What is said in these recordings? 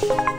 you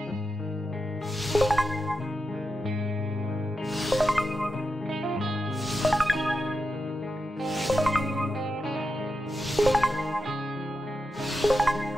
you